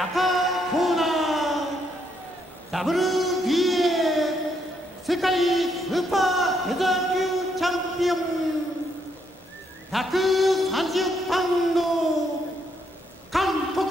赤コーナー。WBA 世界スーパーフェザー級チャンピオン。130パウンド。韓国。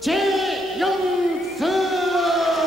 チェ・ヨンス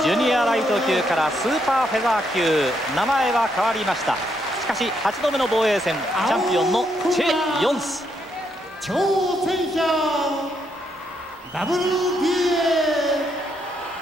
ジュニアライト級からスーパーフェザー級。名前は変わりました。しかし8度目の防衛戦チャンピオンのチェ・ヨンス。挑戦者 WBA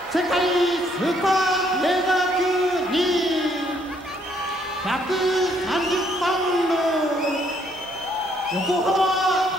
世界スーパーレーザー級2位130パウンド横浜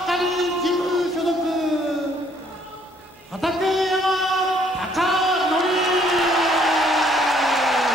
光事務所属。畠山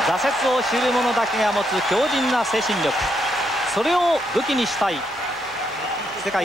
挫折を知る者だけが持つ強靭な精神力。それを武器にしたい。世界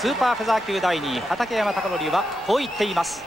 スーパーフェザー級第2位畠山貴則はこう言っています。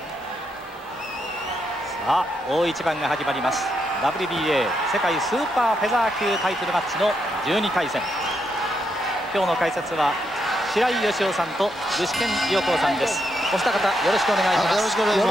さあ大一番が始まります。WBA 世界スーパーフェザー級タイトルマッチの12回戦今日の解説は白井義雄さんと具志堅陽子さんです。お二方よろしくお願いします。よろしくお願い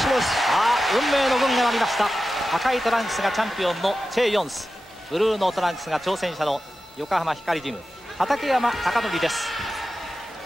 します。あ運命の分が鳴りました。赤いトランクスがチャンピオンのチェ・ヨンス。ブルーのトランクスが挑戦者の横浜光ジム畠山貴則です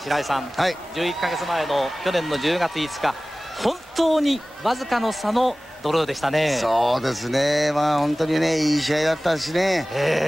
白井さん、はい、11か月前の去年の10月5日。本当にわずかの差のドローでしたね。そうですね、まあ、本当にねいい試合だったしね、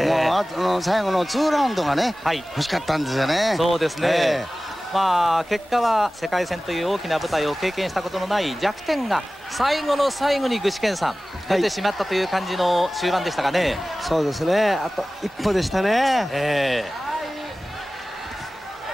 もうあの最後の2ラウンドがね、はい、欲しかったんですよね。そうですね、まあ、結果は世界戦という大きな舞台を経験したことのない弱点が最後の最後に具志堅さん出てしまったという感じの終盤でしたかね、そうですね。あと一歩でしたね、えー、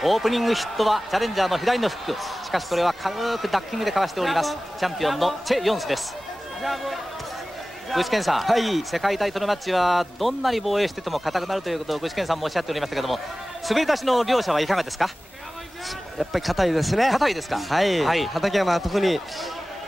オープニングヒットはチャレンジャーの左のフック。しかしこれは軽くダッキングでかわしております。チャンピオンのチェ・ヨンスです。具志堅さん、はい、世界タイトルマッチはどんなに防衛してても硬くなるということを具志堅さんもおっしゃっておりましたけども滑り出しの両者はいかがですか？やっぱり硬いですね。硬いですか？はい、はい、畠山は特に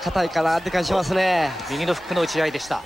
硬いかなって感じしますね。右のフックの打ち合いでした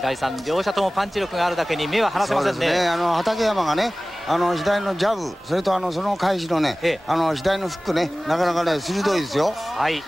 白井さん両者ともパンチ力があるだけに目は離せませんね、ね、あの畠山がねあの左のジャブそれとあのその返しのね、ええ、あの左のフックねなかなかね鋭いですよ。はい。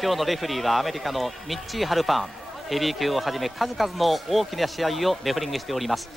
今日のレフリーはアメリカのミッチー・ハルパーン。ヘビー級をはじめ数々の大きな試合をレフリングしております。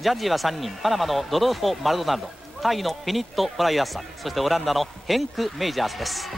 ジャッジは3人パナマのドドルフォ・マルドナルドタイのフィニット・ポライアッサそしてオランダのヘンク・メイジャーズです。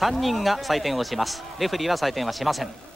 3人が採点をします。レフリーは採点はしません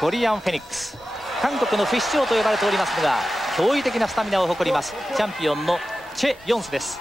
コリアン・フェニックス。韓国のフィッシュ王と呼ばれておりますが驚異的なスタミナを誇ります。チャンピオンのチェ・ヨンスです。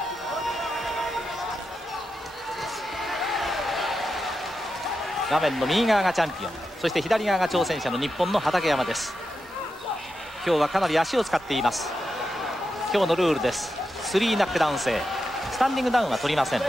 画面の右側がチャンピオン。そして左側が挑戦者の日本の畠山です。今日はかなり足を使っています。今日のルールです。3ナックダウン制スタンディングダウンは取りません。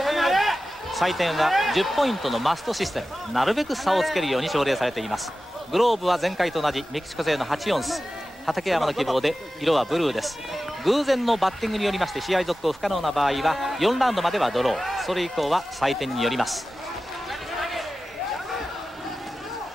採点は10ポイントのマストシステム。なるべく差をつけるように奨励されています。グローブは前回と同じメキシコ製の8オンス。畠山の希望で色はブルーです。偶然のバッティングによりまして試合続行不可能な場合は4ラウンドまではドロー。それ以降は採点によります。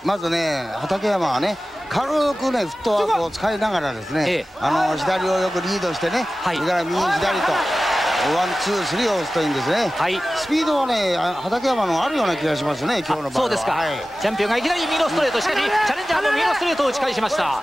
まずね畑山はね軽くねフットワークを使いながらですね、ええ、あの左をよくリードしてね、はい、それから右左とワンツースリーを打つといいんですね、はい、スピードはね畑山のあるような気がしますね今日のそうですか、はい、チャンピオンがいきなり右のストレートしかしチャレンジャーの右のストレートを打ち返しました。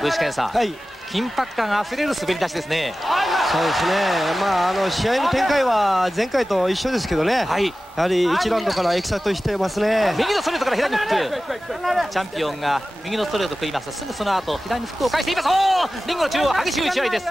具志堅さん、はい。緊迫感あふれる滑り出しですね。そうですね。まああの試合の展開は前回と一緒ですけどね、はい、やはり1ラウンドからエキサイトしてますね。右のストレートから左にフック。チャンピオンが右のストレート食います。すぐその後左にフックを返しています。おリングの中央激しい打ち合いです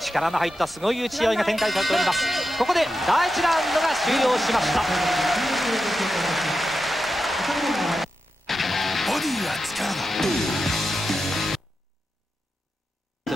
力の入ったすごい打ち合いが展開されております。ここで第1ラウンドが終了しました。ボディは力。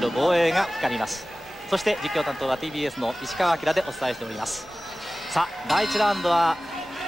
の防衛が光りますそして実況担当は TBS の石川明でお伝えしております。さあ第1ラウンドは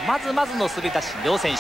まずまずの滑り出し両選手。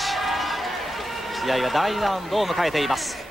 試合は第2ラウンドを迎えています。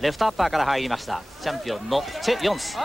レフトアッパーから入りました。チャンピオンのチェ・ヨンス。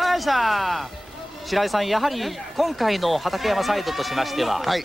白井さんやはり今回の畠山サイドとしましては、はい、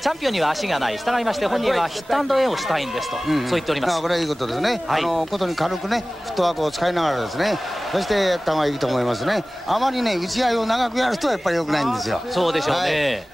チャンピオンには足がない。従いまして本人はヒットアンドエをしたいんですと、うん、そう言っております。これはいいことですね、はい、あのことに軽くねフットワークを使いながらですねそしてやった方がいいと思いますね。あまりね打ち合いを長くやるとやっぱりよくないんですよ。そうでしょうね、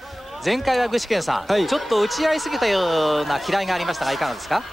前回は具志堅さん、はい、ちょっと打ち合いすぎたような嫌いがありましたがいかがですか？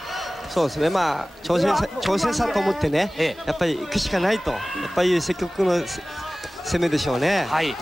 そうですね。まあ挑戦さ挑戦さと思ってね、ええ、やっぱり行くしかないとやっぱり積極の攻めでしょうね。はい。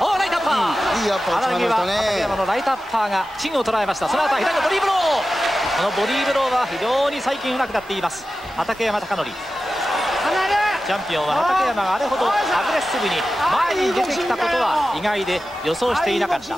おライトアッパー。いいアッパー打ちましたね。畠山のライトアッパーがチンを捉えました。その後は左のボディーブロー。このボディーブローは非常に最近うまくなっています。畠山貴則チャンピオンは畠山があれほどアグレッシブに前に出てきたことは意外で予想していなかった。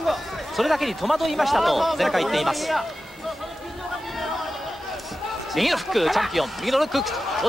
それだけに戸惑いましたと前回言っています右のフックチャンピオン右のルック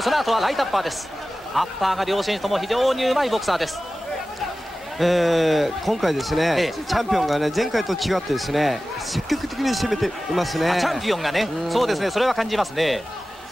その後はライトアッパーです。アッパーが両選手とも非常にうまいボクサーです。えー、今回ですね、ええ、チャンピオンがね前回と違ってですね積極的に攻めていますね。チャンピオンがねそうですねそれは感じますね。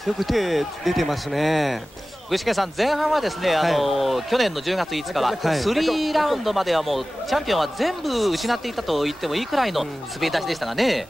よく手出てますね。具志堅さん前半はですね、あの、はい、去年の10月5日は、スリーラウンドまではもうチャンピオンは全部失っていたと言ってもいいくらいの滑り出しでしたがね。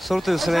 それとですね、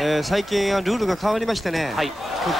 えー、最近はルールが変わりましてね、はい、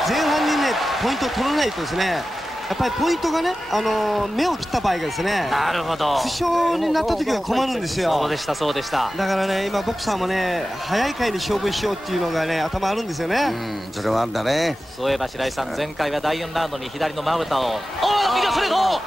前半にねポイントを取らないとですねやっぱりポイントがね、あのー、目を切った場合がですねなるほど。負傷になった時は困るんですよ。そうでしたそうでした。だからね今ボクサーもね早い回に勝負しようっていうのがね頭あるんですよね。うんそれはあんだね。そういえば白井さん前回は第4ラウンドに左のまぶたを。おお右のストレート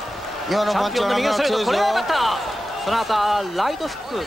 今のチャンピオンの右のストレートこれは良かった。その後はライトフック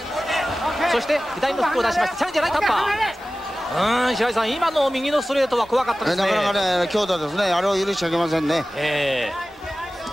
そして左のフックを出しましてチャレンジャーライトアッパー。うん白井さん今の右のストレートは怖かったですね。なかなかね強打ですねあれを許しちゃいけませんね。え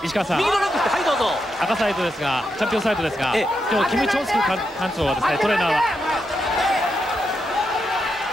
ー、石川さん。右のロックはいどうぞ。赤サイドですがチャンピオンサイドですが、えー、今日キム・チョンスキー館長はですねトレーナーは。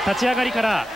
立ち上がりから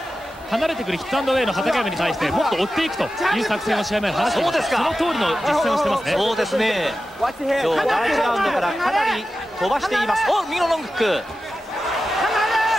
離れてくるヒットアンドウェイの畠山に対してもっと追っていくという作戦を試合前に話しています。その通りの実践をしてますね。そうですね。今日第1ラウンドからかなり飛ばしています。お右のロングフック。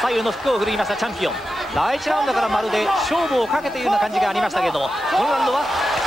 左右の服を振るいましたチャンピオン。第1ラウンドからまるで勝負をかけているような感じがありましたけれどもこのラウンドは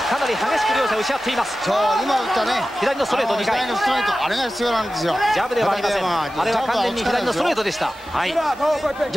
かなり激しく両者打ち合っています。そう今打ったね。左のストレート2回。左のストレート。あれが必要なんですよ。ジャブではありません。あれは完全に左のストレートでした。はい。ジ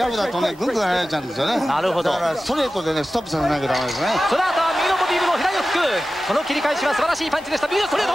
ャブだとねぐんぐん離れちゃうんですよね。なるほど。だからストレートでねストップさせなきゃダメですね。その後は右のボディーブロー左のフックこの切り返しは素晴らしいパンチでした。右のストレート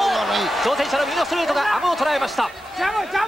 挑戦者の右のストレートが顎を捉えました。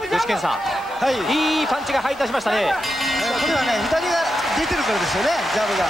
具志堅さん、はい、いいパンチが入り出しましたね。これはね左が出てるからですよねジャブが。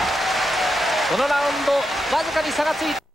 このラウンドわずかに差がついて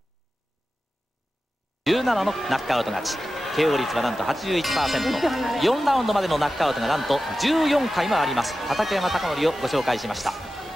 17のナックアウト勝ち。KO 率はなんと 81%4 ラウンドまでのナックアウトがなんと14回もあります。畠山貴則をご紹介しました。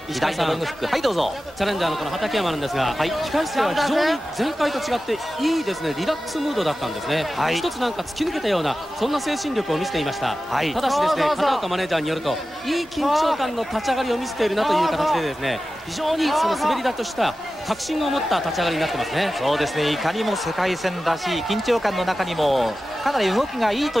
左のロングフックはいどうぞ。チャレンジャーのこの畠山なんですが、はい、控室は非常に前回と違っていいですねリラックスムードだったんですね、はい、一つなんか突き抜けたようなそんな精神力を見せていました、はい、ただしですね片岡マネージャーによるといい緊張感の立ち上がりを見せているなという形でですね非常にその滑りだとした確信を持った立ち上がりになってますね。そうですね。いかにも世界戦らしい緊張感の中にもかなり動きがいいと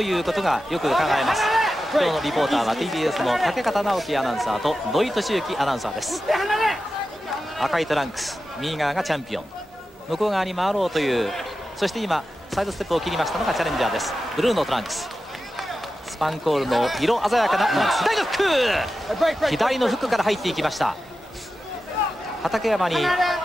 いうことがよく考えます今日のリポーターは TBS の竹方直樹アナウンサーと土井敏之アナウンサーです。赤いトランクス右側がチャンピオン。向こう側に回ろうというそして今サイドステップを切りましたのがチャレンジャーです。ブルーのトランクス。スパンコールの色鮮やかな左のフック。左のフックから入っていきました畠山に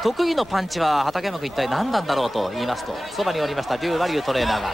得意のパンチは畠山君一体何なんだろうと言いますとそばにおりました劉和竜トレーナーが。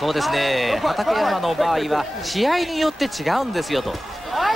そうですね畠山の場合は試合によって違うんですよと。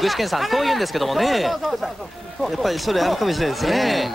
具志堅さんこう言うんですけどもね。やっぱりそれあるかもしれないですね。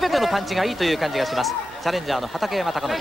全てのパンチがいいという感じがします。チャレンジャーの畠山貴則。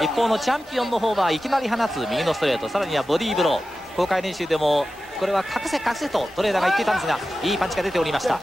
一方のチャンピオンの方はいきなり放つ右のストレート。さらにはボディーブロー。公開練習でもこれは隠せ隠せとトレーナーが言っていたんですがいいパンチが出ておりました。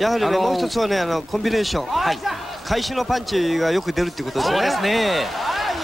やはり、ね、もう一つはねあのコンビネーション、はい、開始のパンチがよく出るっていうことですね。そうですね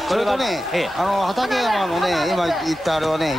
これとね、ええ、あの畠山のね今言ったあれはね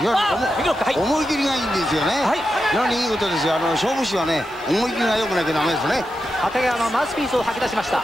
思い。切りがいいんですよね、はい、非常にいいことですよ。あの勝負師はね思い切りが良くなきゃダメですね。畠山マウスピースを吐き出しました。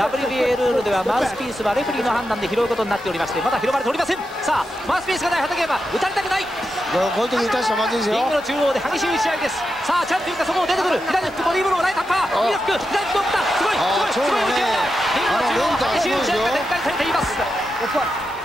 WBA ルールではマウスピースはレフリーの判断で拾うことになっておりましてまだ拾われておりません。さあマウスピースがない畠山打たれたくない。こういう時打たしたらまずいですよ。リングの中央で激しい打ち合いです。さあチャンピオンがそこを出てくる。左フックボディーブローライトアッパー。右フック左フック打った。すごいすごいすごい激しい打ち合いが展開されています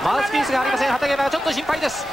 マウスピースがありません畠山がちょっと心配です。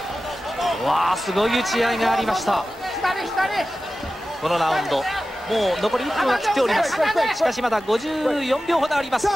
わあすごい打ち合いがありました。このラウンド。もう残り1分は切っております。しかしまだ54秒ほどあります。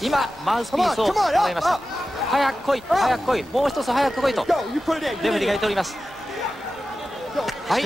今マウスピースを使いました。早く来い早く来い。もう一つ早く来いと。レフェリーが言っております。はい、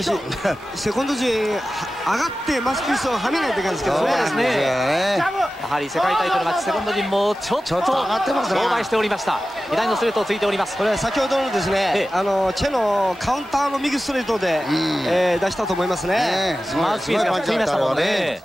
セコンド陣上がってマスピースをはめないといけないですけど。ね。そうですね。やはり世界タイトルマッチセコンド陣もちょっと上売しておりました。左のストレートをついております。これ先ほどのですね、あのチェのカウンターの右ストレートで、えー、出したと思いますね。マウスピースが振っていましたもんね。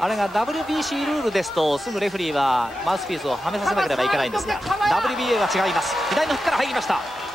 あれが WBC ルールですとすぐレフリーはマウスピースをはめさせなければいけないんですが WBA は違います。左のフッから入りました。チ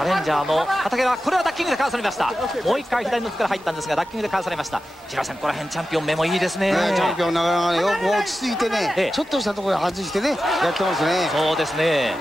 ャレンジャーの畠はこれはダッキングでかわされました。もう一回左のフから入ったんですがダッキングでかわされました。平さんここら辺チャンピオン目もいいですね、ね、チャンピオンなかなかねよく落ち着いてね、ええ、ちょっとしたところで外してねやってますね。そうですね。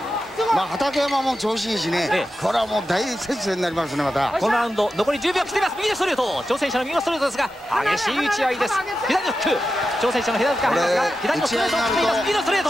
まあ畠山も調子いいしね、ええ、これはもう大接戦になりますねまた。このラウンド残り10秒来ています。右のストレート挑戦者の右のストレートですが激しい打ち合いです。左のフック。挑戦者の左のフックが左のストレートを切っています。右のストレート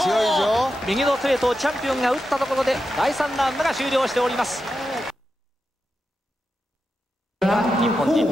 右のストレートをチャンピオンが打ったところで第3ラウンドが終了しております日本人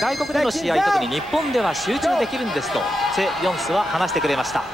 外国での試合特に日本では集中できるんですとセ・ヨンスは話してくれました。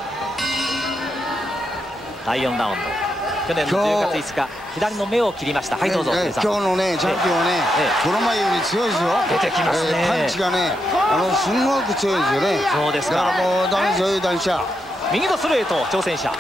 第4ラウンド。去年の10月5日左の目を切りました。はいどうぞ、今日のねチャンピオンはね、この前より強いですよ。出てきますね、パンチがねあのすごく強いですよね。そうですか。だからもうダメですよ男子は右のストレート挑戦者。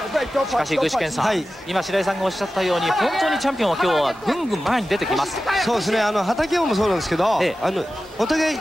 しかし具志堅さん、はい、今白井さんがおっしゃったように本当にチャンピオンは今日はぐんぐん前に出てきます。そうですね。あの畠山もそうなんですけど、ええ、あのお互い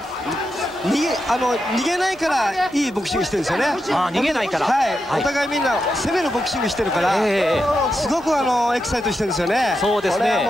逃げあの逃げないからいいボクシングしてるんですよね。あ逃げないから。はい、はい、お互いみんな攻めのボクシングしてるから、えー、すごくあのエキサイトしてるんですよね。そうですね。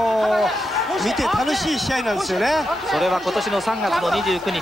見て楽しい試合なんですよね。それは今年の3月の29日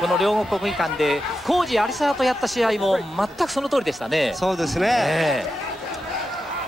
この両国国技館で工事有沢とやった試合も全くその通りでしたね。そうですね、え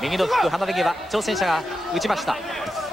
ー、右のフック離れ際挑戦者が打ちました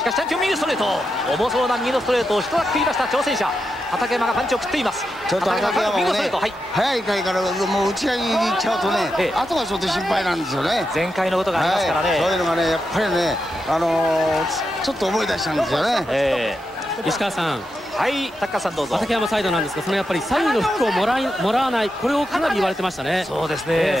しかしチャンピオン右ストレート。重そうな右のストレートを一つ食いました。挑戦者。畠山がパンチを食っています。ちょっと畠山もね、はい、早い回からもう打ち合いに行っちゃうとね、ええ、あとがちょっと心配なんですよね。前回のことがありますからね、はい、そういうのがねやっぱりねあのー、ちょっと思い出したんですよね、えー、石川さんはい高さんどうぞ。畠山サイドなんですがそのやっぱり左右の服をもらいもらわないこれをかなり言われてましたね。そうですね、えー、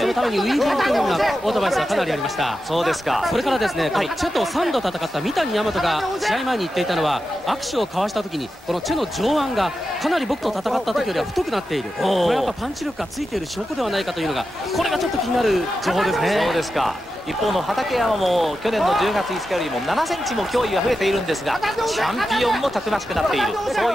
そのためにウィークというようなアドバイスはかなりありました。そうですか。それからですね、はい、チェと3度戦った三谷大和が試合前に言っていたのは握手を交わした時にこのチェの上腕がかなり僕と戦った時よりは太くなっている。これはやっぱパンチ力がついている証拠ではないかというのがこれがちょっと気になる情報ですね。そうですか一方の畠山も去年の10月5日よりも7センチも脅威が増えているんですがチャンピオンもたくましくなっている。そう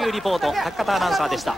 いうリポート高田アナウンサーでした。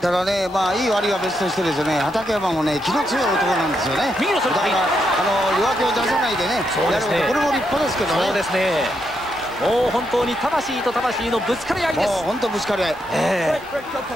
ただね、まあ、いい悪いは別としてですね畠山もね気の強い男なんですよね。右のだから、あの弱気を出さないでねそうですね。これも立派ですけどね。そうですね。もう本当に魂と魂のぶつかり合いです。本当ぶつかり合い、え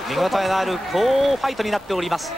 ー、見応えのある好ファイトになっております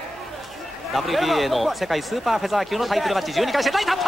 WBA の世界スーパーフェザー級のタイトルマッチ12回戦ライトアッパ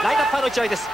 ーライトアッパーの打ち合いです。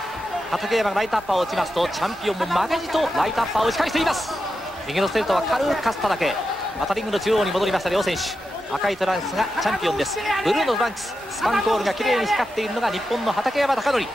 畑山がライトアッパーを打ちますとチャンピオンも負けじとライトアッパーを打ち返しています。右のストレートは軽くかすっただけまたリングの中央に戻りました両選手。赤いトランクスがチャンピオンです。ブルーのトランクス。スパンコールが綺麗に光っているのが日本の畑山隆則日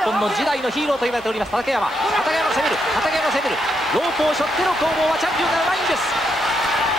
本の次代のヒーローと言われております畑山。畑山攻める。畑山攻める。ロープを背負っての攻防はチャンピオンがうまいんです。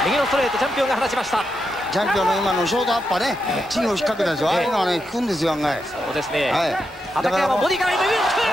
右のストレートチャンピオンが放ちました。チャンピオンの今のショートアッパーね。チンを引っ掛けたんですよ。ああいうのはね効くんですよ案外。そうですね。はい。畠山ボディから今右フック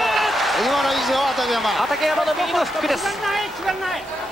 今のいいですよ畠山。畠山の右のフックです。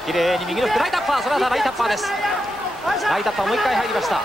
綺麗に右のフックライトアッパーその後ライトアッパーです。ライトアッパーもう一回入りました。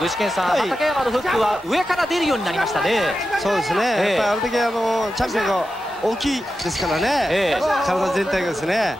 具志堅さん、はい、畠山のフックは上から出るようになりましたね。そうですね、えー、やっぱりある時あのチャンピオンが大きいですからね、えー、体全体がですね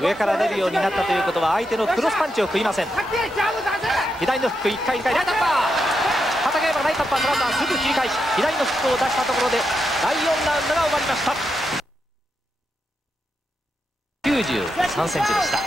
上から出るようになったということは相手のクロスパンチを食いません。左のフック1回2回ライトアッパー畠山ライトアッパーのランナーすぐ切り返し。左のフックを出したところで第4ラウンドが終わりました。93センチでした。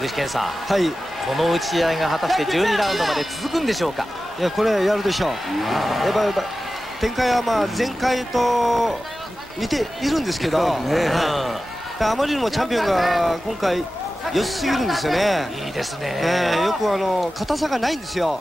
具志堅さん、はい、この打ち合いが果たして12ラウンドまで続くんでしょうか？いやこれやるでしょう。やっぱやっぱ展開はまあ前回と似ているんですけど、ね、うんあまりにもチャンピオンが今回良すぎるんですよね。いいですね、えー、よくあの硬さがないんですよ。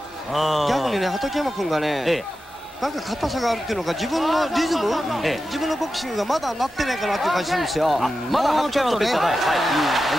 逆にね畠山君がね、ええ、なんか硬さがあるっていうのか自分のリズム、ええ、自分のボクシングがまだなってないかなっていう感じするんですよ。まだ畠山のペースはない、は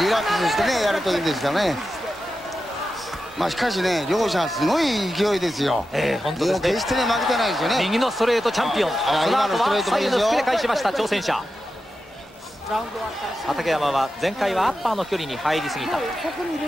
い、リラックスしてねやるといいんですかね。まあしかしね両者すごい勢いですよ、えー、本当ですね。決してね負けてないですよね。右のストレートチャンピオン。その後は左の引きで返しました挑戦者畠山は前回はアッパーの距離に入りすぎた。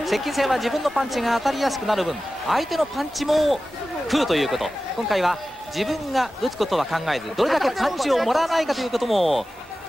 接近戦は自分のパンチが当たりやすくなる分相手のパンチも食うということ。今回は自分が打つことは考えずどれだけパンチをもらわないかということも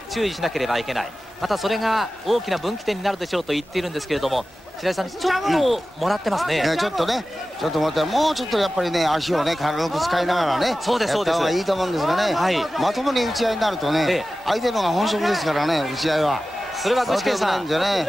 注意しなければいけない。またそれが大きな分岐点になるでしょうと言っているんですけれども白井さんちょっともらってますね、うん、ちょっとねちょっと待ってもうちょっとやっぱりね足をね軽く使いながらねそうですそうです。いいと思うんですがね、はい、まともに打ち合いになるとね、ええ、相手のが本職ですからね打ち合いは。それは具志堅さん、ね、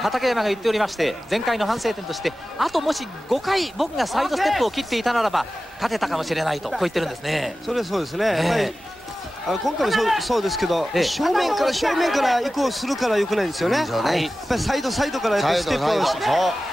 畠山が言っておりまして前回の反省点としてあともし5回僕がサイドステップを切っていたならば勝てたかもしれないとこう言ってるんですね。それそうですね、えーあの今回もそうそうですけど、ええ、正面から正面から移行するからよくないんですよね、はい、やっぱりサイドサイドからやっぱステップを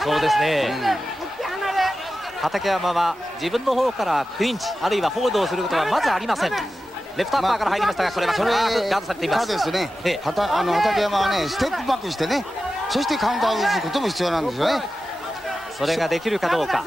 そうですね、うん、畠山は自分の方からクリンチあるいはフォールドをすることはまずありません。レフトアッパーから入りましたがこれはそれガードされています。ですね、ええ、あの畠山はねステップバックしてねそしてカウンターを打つことも必要なんですよね。それができるかどうか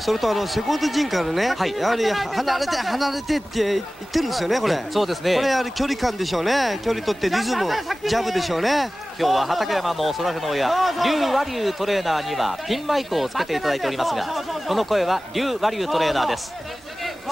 それとあのセコンド陣からね、はい、やはり離れて離れてって言ってるんですよねこれ。そうですね。これやはり距離感でしょうね。距離取ってリズムジャブでしょうね。今日は畠山の空手の親。劉和竜トレーナーにはピンマイクをつけていただいておりますがこの声は劉和竜トレーナーです。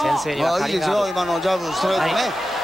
先生にはいいですよ。今のジャブストレートね、はい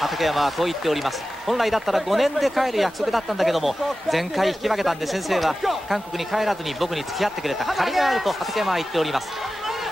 畠山はこう言っております。本来だったら5年で帰る約束だったんだけども前回引き分けたんで先生は韓国に帰らずに僕に付き合ってくれた借りがあると畠山は言っております。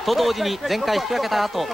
と同時に前回引き分けた後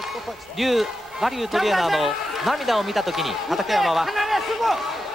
劉マリュートレーナーの涙を見た時に畠山は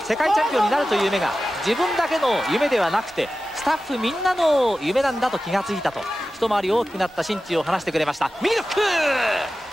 世界チャンピオンになるという夢が自分だけの夢ではなくてスタッフみんなの夢なんだと気がついたと一回り大きくなった心地を話してくれました。ミルク！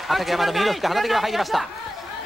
畠山の右のフック鼻手が入りました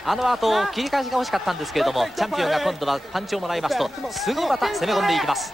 あの後切り返しが欲しかったんですけれどもチャンピオンが今度はパンチをもらいますとすぐまた攻め込んでいきます。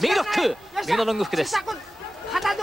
右のフック右のロングフックで。す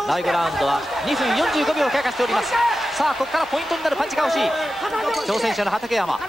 第5ラウンドは2分45秒経過しております。さあここからポイントになるパンチが欲しい。挑戦者の畠山。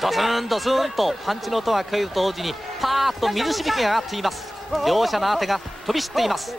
ドスンドスンとパンチの音が聞こえると同時にパーッと水しぶきが上がっています。両者の汗が飛び散っています。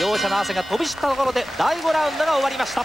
両者の汗が飛び散ったところで第5ラウンドが終わりました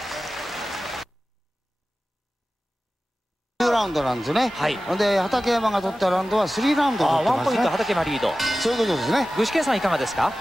ラウンドなんですね、はい、で畠山が取ったラウンドは3ラウンドワンポイント畠山リード。そういうことですね。具志堅さんいかがですか？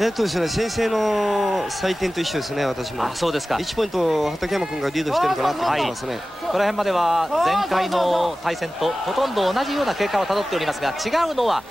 えっとですね先生の採点と一緒ですね私も。あそうですか。1ポイント畠山君がリードしてるかなと思ってますね、はい、この辺までは前回の対戦とほとんど同じような経過をたどっておりますが違うのは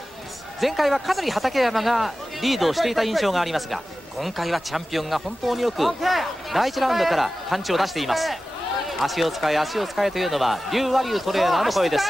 前回はかなり畠山がリードしていた印象がありますが今回はチャンピオンが本当によく第1ラウンドからパンチを出しています足を使え足を使えというのは劉和竜トレーナーの声です。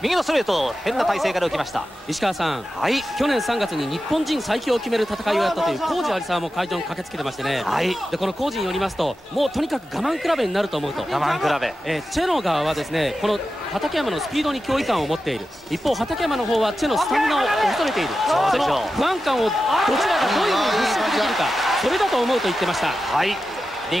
右のストレート変な体勢から浮きました。石川さん、はい、去年3月に日本人最強を決める戦いをやったという浩二有沢も会場に駆けつけてましてね、はい、でこの浩二によりますともうとにかく我慢比べになると思うと。我慢比べ、えー、チェの側はですねこの畠山のスピードに脅威感を持っている。一方畠山の方はチェのスタミナを恐れている。その不安感をどちらがどういうふうに払拭できるかそれだと思うと言ってました。はいリ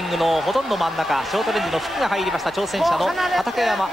ングのほとんど真ん中ショートレンジのフックが入りました挑戦者の畠山。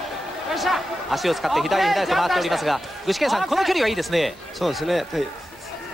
足を使って左へ左へと回っておりますが具志堅さんこの距離はいいですね。そうですね。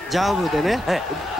ジャブでね、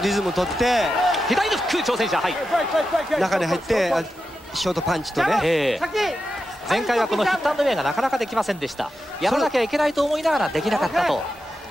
リズム取って。左のフック挑戦者はい。中に入ってショートパンチとね、えー、前回はこのヒットアンドウェイがなかなかできませんでした。やらなきゃいけないと思いながらできなかったと。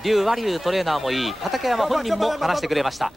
劉和竜トレーナーもいい。畠山本人も話してくれました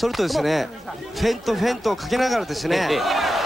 それとですねフェントフェントをかけながらですね、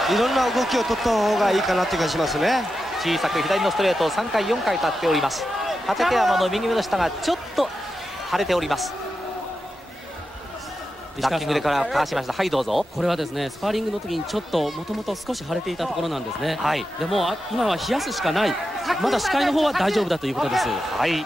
いろんな動きを取った方がいいかなという気がしますね。小さく左のストレートを3回4回立っております。畠山の右目の下がちょっと腫れております。ダッキングでからかわしました。はいどうぞ。これはですねスパーリングの時にちょっともともと少し腫れていたところなんですね。はい。でも今は冷やすしかない。まだ視界の方は大丈夫だということです。はい。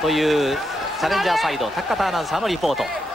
というチャレンジャーサイド高田アナウンサーのリポート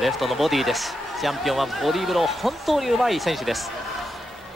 レフトのボディです。チャンピオンはボディーブロー本当にうまい選手です。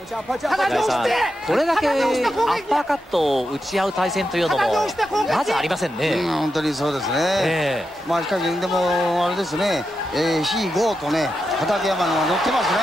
さんこれだけアッパーカットを打ち合う対戦というのもまずありませんね、うん、本当にそうですね、え。ー、まあしかしでもあれですね、えー、C5 とね畠山のが乗ってますね。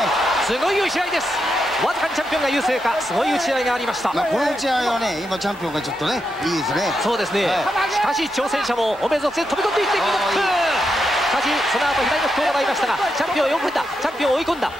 すごい打ち合いです。わずかにチャンピオンが優勢か。すごい打ち合いがありました、まあ、この打ち合いはね今チャンピオンがちょっとねいいですね。そうですね、はい、しかし挑戦者も臆せず飛び込んでいってしかしその後左のフックをもらいましたがチャンピオンを追い込んだチャンピオンを追い込んだ。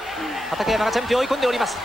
畑山がチャンピオンを追い込んでおります。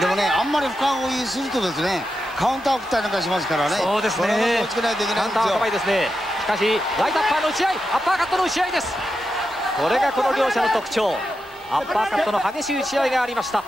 でもねあんまり深追いするとですねカウンターを打ったりなんかしますからねそうですね。気をつけないといけないんですよ。ですね。しかしライトアッパーの打ち合いアッパーカットの打ち合いです。これがこの両者の特徴。アッパーカットの激しい打ち合いがありました。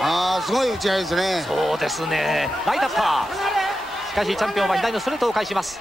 ああすごい打ち合いですね。そうですね。ライトアッパー。しかしチャンピオンは左のストレートを返します。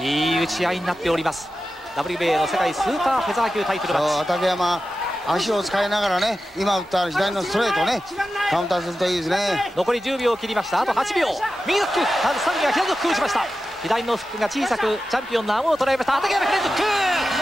いい打ち合いになっております WBA の世界スーパーフェザー級タイトルマッチ。畠山足を使いながらね今打った左のストレートねカウンターするといいですね。残り10秒を切りました。あと8秒。右のフックサミが左のフック打ちました。左のフックが小さくチャンピオンの顎を捉えました。畠山左のフック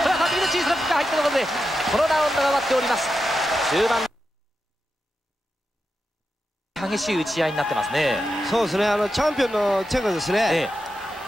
それは右の小さなフックが入ったところでこのラウンドが終わっております。終盤。激しい打ち合いになってますね。そうですね。あのチャンピオンのチェンがですね、ええ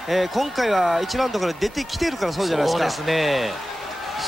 えー、今回は1ラウンドから出てきてるからそうじゃないですか。そうですね。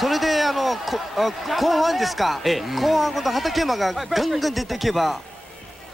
それであの後半ですか、ええ、後半今度畠山がガンガン出ていけば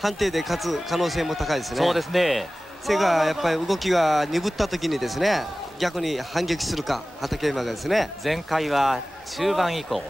判定で勝つ可能性も高いですね。そうですね。背がやっぱり動きが鈍った時にですね逆に反撃するか畠山がですね。前回は中盤以降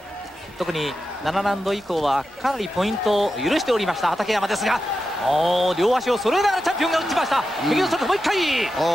特に7ラウンド以降はかなりポイントを許しておりました。畠山ですがお両足を揃えながらチャンピオンが打ちました、うん、右の外もう一回。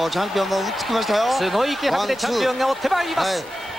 おチャンピオンも打ってきましたよ。すごい気迫でチャンピオンが追ってまいります、はい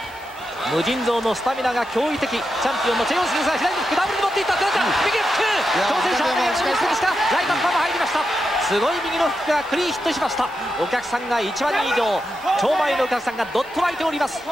無尽蔵のスタミナが驚異的。チャンピオンのチェヨンスですが左にダブルに持っていった。クラちゃん右フック挑戦者がやりした。ライトアッパーも入りました。すごい右のフックがクリーンヒットしました。お客さんが1万人以上超前のお客さんがどっと湧いております。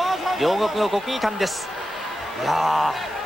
両国の国技館です。いやー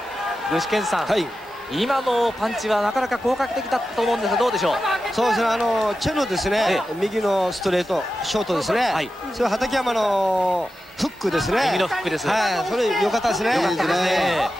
具志堅さん、はい。今のパンチはなかなか効果的だったと思うんですがどうでしょう？そうですねあのチェのですね、右のストレートショートですね、はい、それは畠山のフックですね。右のフックです。はいそれ良かったですね。良かったですね。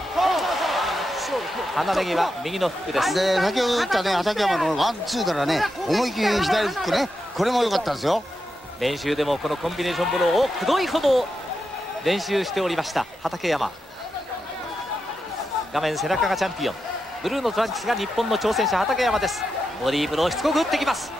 花ネギは右のフックです。で先ほど打ったね畠山のワンツーからね思い切り左フックねこれも良かったですよ。練習でもこのコンビネーションボロをくどいほど練習しておりました畠山画面背中がチャンピオン。ブルーのトランクスが日本の挑戦者畠山です。ボディーブローしつこく打ってきます。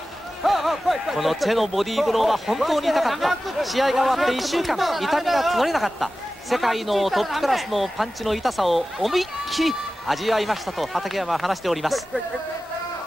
この手のボディーブローは本当に痛かった。試合が終わって1週間痛みが取れなかった。世界のトップクラスのパンチの痛さを思いっきり味わいましたと畠山は話しております。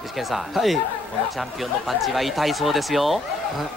具志堅さん、はい、このチャンピオンのパンチは痛いそうですよ。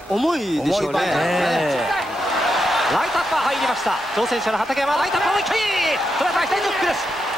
重いでしょうね、えー、ライトアッパー入りました。挑戦者の畠山ライトアッパーもう一回トラバー左のフックです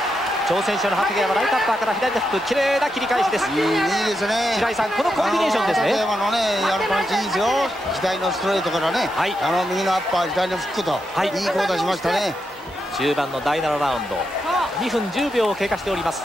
挑戦者の畠山ライトアッパーから左のフック綺麗な切り返しです。いいですね。白井さんこのコンビネーションですね。畠山のねやるパンチいいですよ左のストレートからね、はい、あの右のアッパー左のフックと、はい、いいコーダしましたね。中盤の第7ラウンド。2分10秒を経過しております。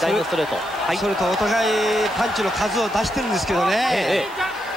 左のストレート。はい。それとお互いパンチの数を出してるんですけどね、え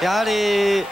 え、やはり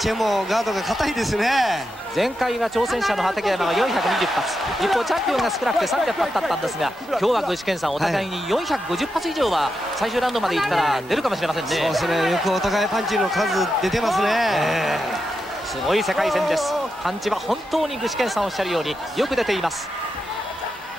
チェもガードが硬いですね。前回は挑戦者の畠山が420発。一方チャンピオンが少なくて300発だったんですが今日は具志堅さんお互いに450発以上は最終ラウンドまでいったら出るかもしれませんね。そうですね。よくお互いパンチの数出てますね、えー、すごい世界戦です。パンチは本当に具志堅さんおっしゃるようによく出ています。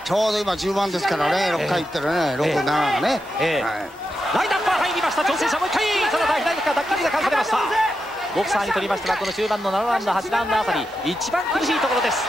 ちょうど今10番ですからね6回いったらね、えー、6、7がね、えー。はい、ライダッパー入りました。挑戦者もう一回。その左からダッカリが返されましたボクサーにとりましてはこの終盤の7ラウンド8ラウンドあたり一番苦しいところです。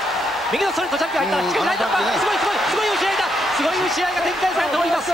右のストレートジャンプ入った。ら近くライトバーすごいすごいすごい打ち合いだ。すごい打ち合いが展開されております。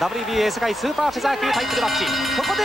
WBA 世界スーパーフェザー級タイトルマッチ。ここで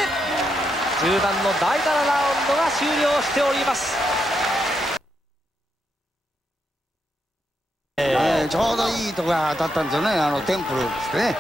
中盤の第7ラウンドが終了しております。えー、ちょうどいいところが当たったんですよね。あのテンプルですね。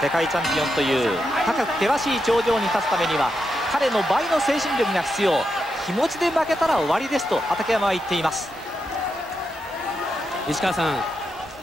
世界チャンピオンという高く険しい頂上に立つためには彼の倍の精神力が必要。気持ちで負けたら終わりですと畠山は言っています。石川さん。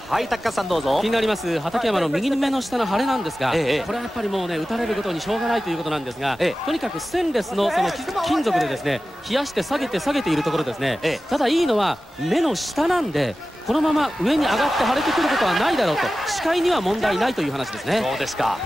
はい高さんどうぞ。気になります。畠山の右目の下の腫れなんですが、ええ、これはやっぱりもうね打たれることにしょうがないということなんですが、え、とにかくステンレスのその金属でですね冷やして下げて下げているところですね、ただいいのは目の下なんでこのまま上に上がって腫れてくることはないだろうと。視界には問題ないという話ですね。そうですか。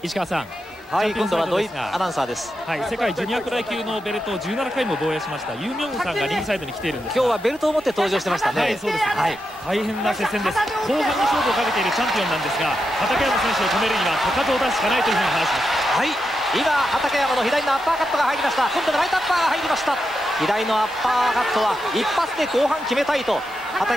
石川さんはい今度は土井アナウンサーです。はい世界ジュニアフライ級のベルトを17回も防衛しました。ユーミョンさんがリングサイドに来ているんです今日はベルトを持って登場してましたね。はいそうです、はい、大変な接戦です。後半に勝負をかけているチャンピオンなんですが畑山選手を止めるには手数を出すしかないというふうに話しますはい。今畑山の左のアッパーカットが入りました。今度はライトアッパーが入りました。左のアッパーカットは一発で後半決めたいと畠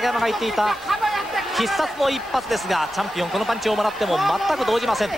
山が言っていた必殺の一発ですがチャンピオンこのパンチをもらっても全く動じません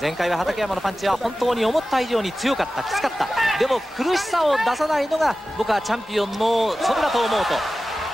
前回は畠山のパンチは本当に思った以上に強かったきつかった。でも苦しさを出さないのが僕はチャンピオンのそれだと思うと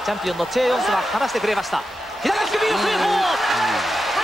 チャンピオンのチェ・ヨンスは話してくれました。左利きビールストレート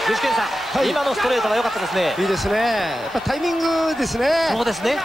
具志堅さん、はい、今のストレートは良かったですね。いいですね。やっぱタイミングですね。そうですね。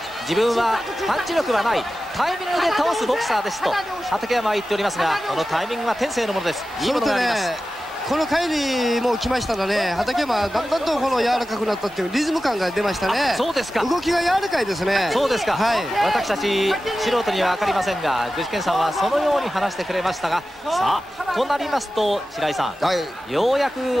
自分はパンチ力はないタイミングで倒すボクサーですと畠山は言っておりますがこのタイミングは天性のものです。いいものがありますこの帰りも来ましたらね畠山だんだんとこの柔らかくなったっていうリズム感が出ましたね。そうですか。動きが柔らかいですね。そうですか、はい、私たち素人には分かりませんが具志堅さんはそのように話してくれましたがさあとなりますと白井さん、はい、ようやく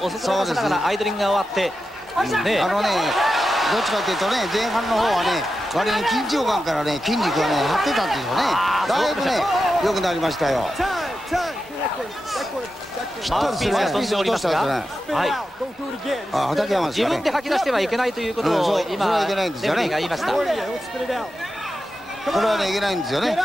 遅くながらアイドリングが終わって、ね、あのねどっちかというとね前半の方はね割に緊張感からね筋肉がね張ってたんでしょうねだいぶね良くなりましたよマウスピースが飛んでおりますが、はい、あ畠山、ね、自分で吐き出してはいけないということを、うん、今、レフリーが言いました。これはねいけないんですよね。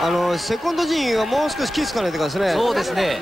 あのセコンド陣がもう少し気付かないといかですね。そうですね。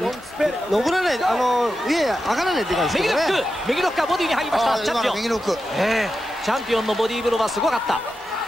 登らない、あの上上がらないといかですね。右ロック、右ロックがボディに入りました。チャンピオン。右ロック。えー、チャンピオンのボディーブローはすごかった。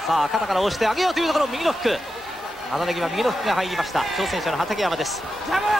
さあ肩から押してあげようというところ右ロック。花ネギは右のフックが入りました。挑戦者の畠山です。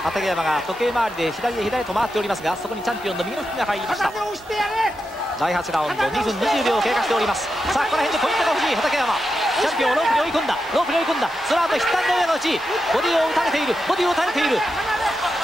畠山が時計回りで左へ左へと回っておりますがそこにチャンピオンの右のフックが入りました。第8ラウンド2分20秒経過しております。さあこの辺でポイントが欲しい。畠山チャンピオンをロープに追い込んだ。ロープに追い込んだ。その後筆端の上のうちボディを打たれている。ボディを打たれている。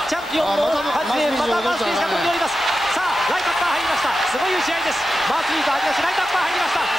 チャンピオンのパンチでまたマウスピースが飛んでおります。さあライトアッパー入りました。すごい打ち合です。マウスピースありましライトアッパー入りました。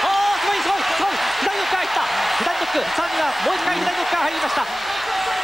入りました。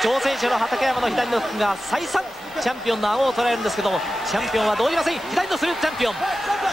挑戦者の畠山の左のフックが再三チャンピオンの顎を捉えるんですけどもチャンピオンは動じません。左のスルーチャンピオン。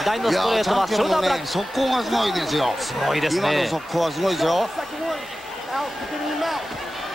左のストレートはショルダーブラック、速攻がすごいですよ。すごいですね。今の速攻はすごいですよ。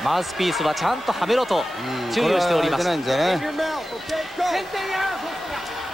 マウスピースはちゃんとはめろと注意をしております、ね、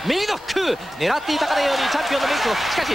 右ノック狙っていたかのようにチャンピオンのメイクをしかし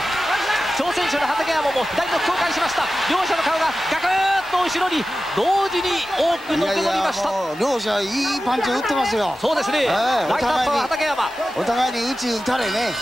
挑戦者の畠山も左の交換しました。両者の顔がガクッと後ろに同時に多くのけぞりました。両者いいパンチを打ってますよ。そうですね、えー、ライトアッパー畠山。お互いに打ち打たれね。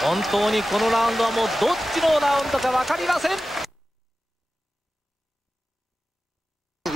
本当にこのラウンドはもうどっちのラウンドか分かりません。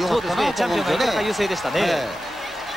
そうですね。チャンピオンがいかなか優勢でしたね、え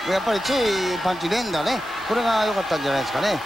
ー、やっぱり強いパンチ連打ね。これが良かったんじゃないですかね。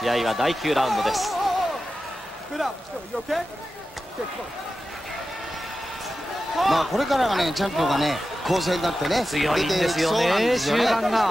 試合は第9ラウンドですまあこれからがねチャンピオンがね構成になってね強いんですよね終盤が、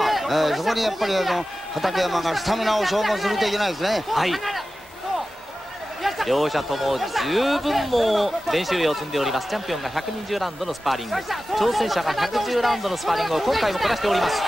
えー、そこにやっぱりあの畠山がスタミナを消耗するといけないですね。はい両者とも十分も練習量を積んでおります。チャンピオンが120ラウンドのスパーリング。挑戦者が110ラウンドのスパーリングを今回もこなしております。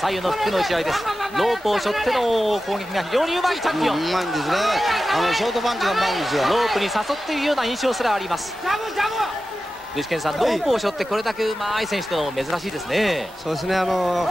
左右の服の打ち合いです。ロープを背負っての攻撃が非常にうまいチャンピオン、うまいんですね。あのショートパンチがうまいんですよ。ロープに誘っているような印象すらあります。具志堅さん、ロープを背負ってこれだけうまい選手と珍しいですね。そうですね。あの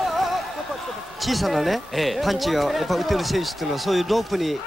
小さなね、ええ、パンチがやっぱ打てる選手っていうのはそういうロープに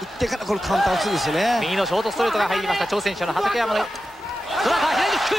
行ってからこのカウンターを打つんですよね。右のショートストレートが入りました。挑戦者の畠山のその左フッ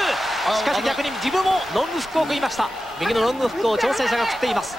クしかし逆に自分もロングフックを食いました。右のロングフックを挑戦者が振っています。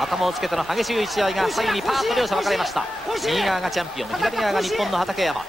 頭をつけての激しい打ち合いが左右にパーッと両者分かれました。右側がチャンピオン左側が日本の畠山。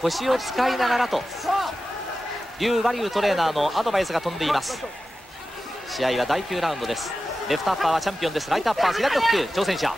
腰を使いながらと劉バリュートレーナーのアドバイスが飛んでいます。試合は第9ラウンドですレフトアッパーはチャンピオンです。ライトアッパー左のフック挑戦者。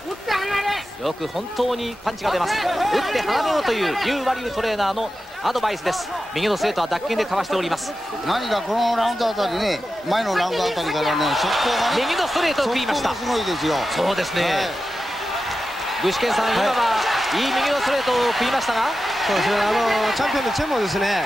よく本当にパンチが出ます。打って離れろという劉バリュートレーナーのアドバイスです。右の生徒は脱剣でかわしております。何かこのラウンドあたりね前のラウンドあたりからね速攻がね右のストレートを食いました。すごいですよ。そうですね、はい、具志堅さん、今はいい右のストレートを食いましたが？そうですね。あのチャンピオンのチェンもですね。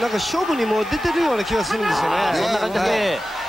なんか勝負にも出てるような気がするんですよね。そんな感じですね、はい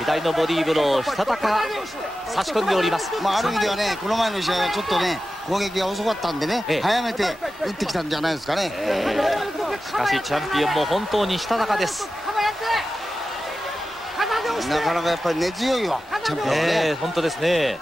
左のボディーブローしたたか差し込んでおります、まあ、ある意味ではねこの前の試合はちょっとね攻撃が遅かったんでね、ええ、早めて打ってきたんじゃないですかね、えー、しかしチャンピオンも本当にしたたかです。なかなかやっぱり根強いわチャンピオンね、えー、本当ですね。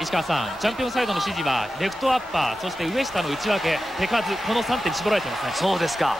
石川さんチャンピオンサイドの指示はレフトアッパーそして上下の内訳手数この3点絞られてますね。そうですか。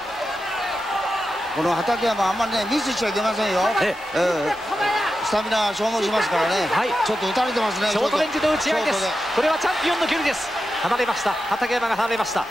この畠山あんまりねミスしちゃいけませんよ。ええスタミナ消耗しますからね、はい、ちょっと打たれてますねショートレンジの打ち合いです。これはチャンピオンの距離です。離れました。畠山が離れました。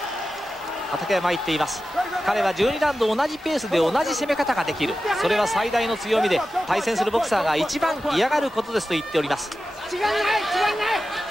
畠山言っています。彼は12ラウンド同じペースで同じ攻め方ができる。それは最大の強みで対戦するボクサーが一番嫌がることですと言っております。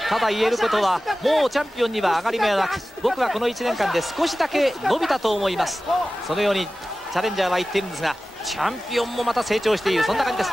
ただ言えることはもうチャンピオンには上がり目はなく僕はこの1年間で少しだけ伸びたと思います。そのようにチャレンジャーは言っているんですがチャンピオンもまた成長している。そんな感じです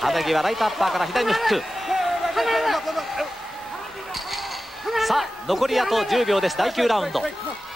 花木はライトアッパーから左のフック。さあ残りあと10秒です。第9ラウンド。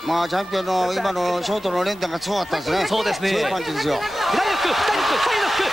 まあチャンピオンの今のショートの連打が強かったですね。そうですね。強いパンチですよ。左のフック左のフック左のフック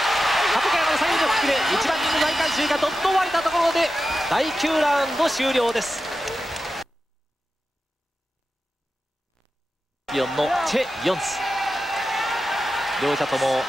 畠山の左のフック。で1番人の大観衆がどっと湧いたところで第9ラウンド終了です。チャンピオンのチェ・ヨンス。両者とも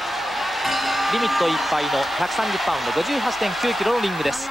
リミットいっぱいの130パウンド58.9キロのリングです。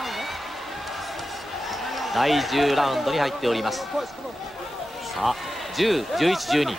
第10ラウンドに入っております。さあ101112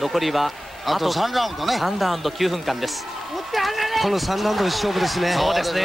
残りはあと3ラウンドね。3ラウンド9分間です。この3ラウンドの勝負ですね。そうですね。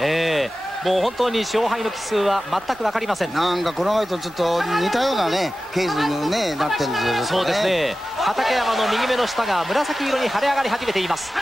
ええ。ーもう本当に勝敗の奇数は全く分かりません。なんかこの前とちょっと似たようなねケースに、ね、なってるんですよ、ね、そうですね。畠山の右目の下が紫色に腫れ上がり始めています。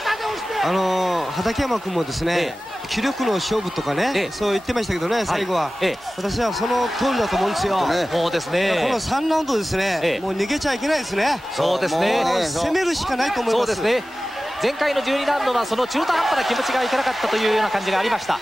あのー、畠山君もですね、ええ、気力の勝負とかね、え、そう言ってましたけどね最後は、はい、私はその通りだと思うんですよ。そうですね。この3ラウンドですね、もう逃げちゃいけないですね。そうですね。攻めるしかないと思います。そうですね。前回の12ラウンドはその中途半端な気持ちがいかなかったというような感じがありました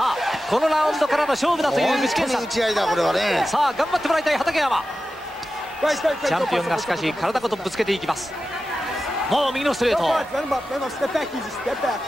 さあこのラウンドからの勝負だという具志堅さん。打ち合いだこれはね。さあ頑張ってもらいたい畠山。チャンピオンがしかし体ごとぶつけていきます。もう右のストレート。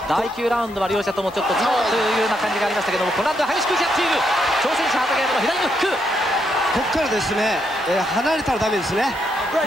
第9ラウンドは両者ともちょっと使おうというような感じがありましたけどもこのラウンド激しく打ち合っている挑戦者畠山の左のフック。ここからですね、えー、離れたらダメですね。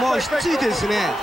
もうひっついてですね。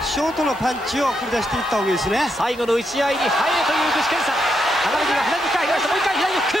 ショートのパンチを繰り出していった方がいいですね。最後の打ち合いに入るという具志堅さん。花火が左にのフック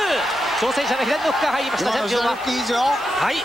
挑戦者の左のフックが入りました。チャンピオンははい。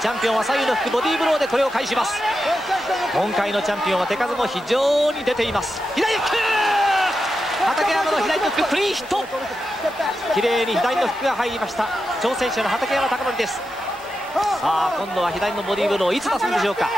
チャンピオンは左右のフックボディーブローでこれを返します。今回のチャンピオンは手数も非常に出ています。左フック畠山の左のフッククリーンヒット。綺麗に左のフックが入りました。挑戦者の畠山貴則です。さあ今度は左のボディーブローいつ出すんでしょうか。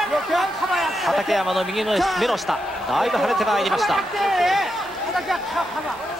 畠山の右の目の下。だいぶ腫れてまいりました。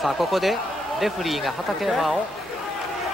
さあここでレフリーが畠山を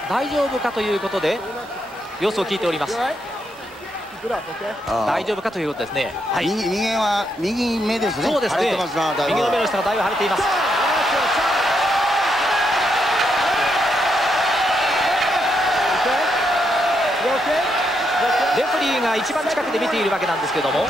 大丈夫かということで様子を聞いております。大丈夫かということですね、はい、右右は右目ですね。そうですね。右の目の下がだいぶ腫れています。レフリーが一番近くで見ているわけなんですけども、うん、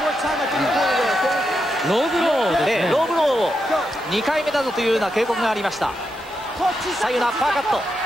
ローブローで、ね、ローブローを2回目だぞというような警告がありました。左右のアッパーカット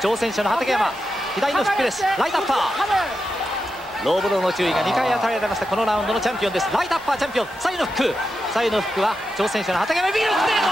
挑戦者の畑山左のフックです。ライトアッパー。ローブローの注意が2回与えられましたこのラウンドのチャンピオンです。ライトアッパーチャンピオン左右のフック左右のフックは挑戦者の畑山右のストレート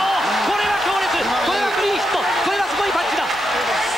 これは強烈。これはクリーンヒットこれはすごいパンチだ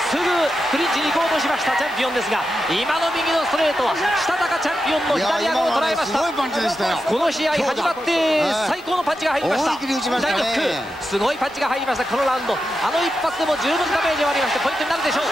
すぐクリンチに行こうとしましたチャンピオンですが今の右のストレートはしたたかチャンピオンの左顎を捉えました。この試合始まって最高のパンチが入りました。左のフックすごいパンチが入りました。このラウンド。あの一発でも十分ダメージはありましてポイントになるでしょう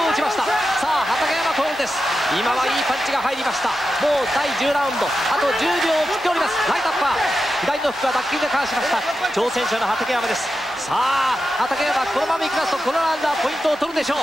を打ちました。さあ畠山コールです。今はいいパンチが入りました。もう第10ラウンド。あと10秒を切っております。ライトアッパー。左のフックは脱臼でかわしました。挑戦者の畠山です。さあ畠山このままいきますとこのラウンドはポイントを取るでしょ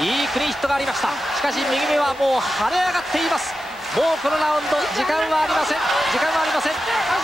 う。いいクリーンヒットがありました。しかし右目はもう腫れ上がっています。もうこのラウンド時間はありません。時間はありません。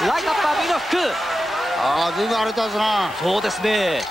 ライトアッパー右のフックああ随分荒れたですな。そうですね。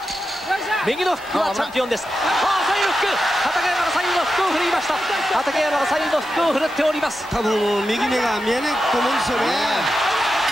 右のフックはチャンピオンです。ああ左右のフック畠山のフックを振りました畠山が左右のフックを振るっております。多分右目が見えないと思うんですよね。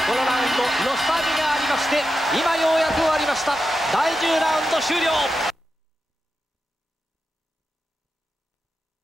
このラウンドロスターミがありまして今ようやく終わりました。第10ラウンド終了。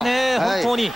ねえ、はい、本当に。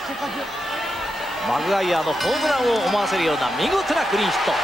マグワイアのホームランを思わせるような見事なクリーンヒット。さ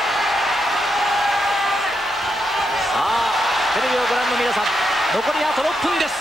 あテレビをご覧の皆さん残りあと6分です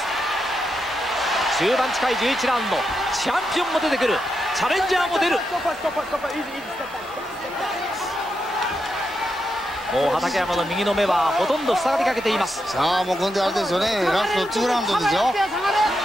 中盤近い11ラウンド。チャンピオンも出てくる。チャレンジャーも出る。もう畠山の右の目はほとんど塞がりかけています。さあもう今度あれですよね。ラスト2ラウンドですよ。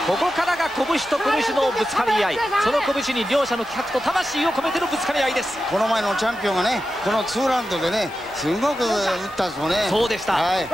ここからが拳と拳のぶつかり合い。その拳に両者の気迫と魂を込めてのぶつかり合いです。この前のチャンピオンがねこの2ラウンドでねすごく打ったんですよね。そうでした、はい、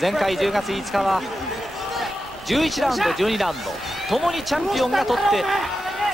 前回10月5日は11ラウンド12ラウンドともにチャンピオンが取って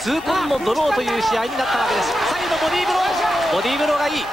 痛恨のドローという試合になったわけです。左右のボディーブローボディーブローがいい。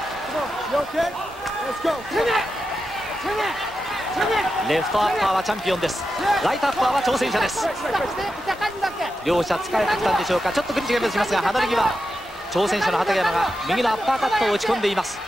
レフトアッパーはチャンピオンです。ライトアッパーは挑戦者です。両者疲れてきたんでしょうか。ちょっとグリチが目指しますが離れ際挑戦者の畠山が右のアッパーカットを打ち込んでいます。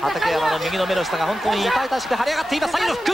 畠山の右の目の下が本当に痛々しく腫れ上がっています。左右のフック。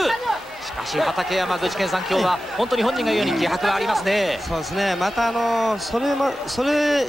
しかし畠山具志堅さん今日は本当に本人が言うように気迫がありますね。そうですね。またあのそれもそれ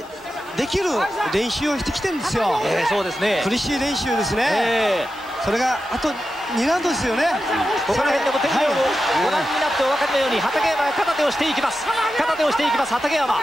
できる練習をしてきてるんですよ、えー、そうですね。苦しい練習ですね、えー、それがあと2ラウンドですよね。ここら辺でも天井をご覧になってお分かりのように畠山が片手をしていきます。片手をしていきます畠山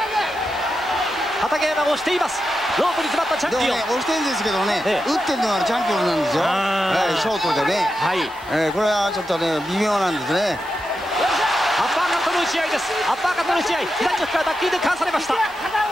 畠山を押しています。ロープに詰まったチャンピオン、ね、押してるんですけどね、ええ、打ってるのはチャンピオンなんですよ、はい、ショートでね、はい。えー、これはちょっとね微妙なんですね。アッパーカットの打ち合いです。アッパーカットの打ち合。い左のフから脱臼でかわされました。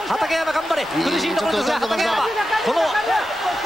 畠山頑張れ。苦しいところですが畠山。この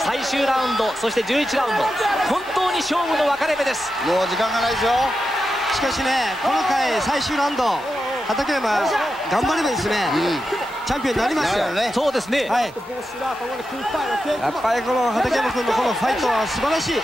最終ラウンドそして11ラウンド。本当に勝負の分かれ目です。もう時間がないですよ。しかしねこの回最終ラウンド畠山頑張ればですね、うんチャンピオンになりますよ。ね。そうですね、はい、やっぱりこの畠山君のこのファイトは素晴らしい。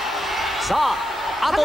さああと4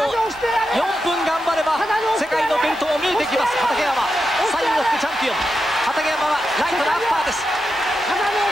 分頑張れば世界のベルトも見えてきます畠山。最後の副チャンピオン。畠山はライトのアッパーです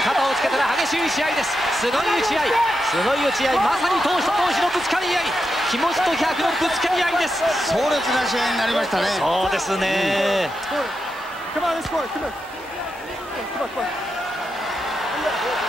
肩をつけたら激しい試合です。すごい打ち合い。すごい打ち合い。まさに投手と投手のぶつかり合い。気持ちと100のぶつかり合いです。壮烈な試合になりましたね。そうですね、うん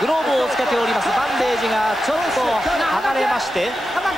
グローブをつけております。バンデージがちょっと剥がれまして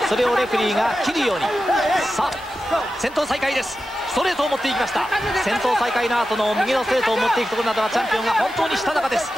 それをレフリーが切るように。さあ戦闘再開です。ストレートを持っていきました。戦闘再開の後の右のストレートを持っていくところなどはチャンピオンが本当にしたたかです。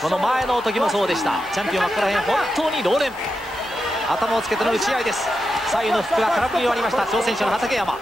この前の時もそうでした。チャンピオンはここら辺本当に老練。頭をつけての打ち合いです。左右のフックが空振り終わりました。挑戦者の畠山。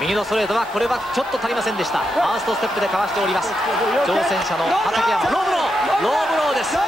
右のストレートはこれはちょっと足りませんでした。ファーストステップでかわしております。挑戦者の畑山。ローブローローブローです。ロー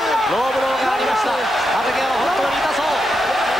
ブローがありました。畑山本当に痛そう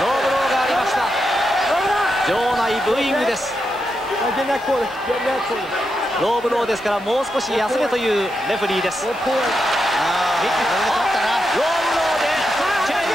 ローブローがありました場内ブーイングです。ローブローですからもう少し休めというレフリーです。ローブローでチェンジ。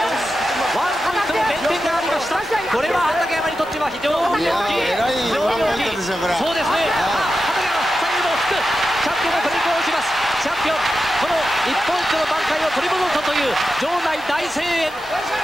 ワンポイントの減点がありました。これは畠山にとっては非常に大きい非常に大きいそうですね畠山最後も引くチャンピオンのトリックを打ちますチャンピオンこの一本一の挽回を取り戻ったという場内大声援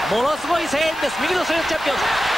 ものす。ごい声援です右のスレートチャンピオン。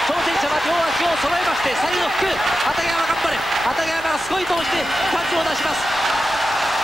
挑戦者は両足を揃えまして左右の服畠山頑張れ。畠山がすごい投じて2つを出します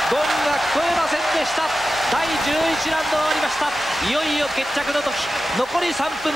ゴンが聞こえませんでした。第11ラウンド終わりました。いよいよ決着の時。残り3分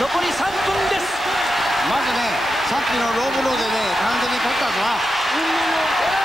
残り3分ですまずねさっきのローブローでね完全に勝ったぞ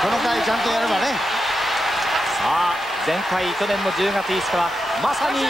この回ちゃんとやればね。さあ前回去年の10月5日はまさに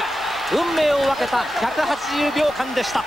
運命を分けた180秒間でした。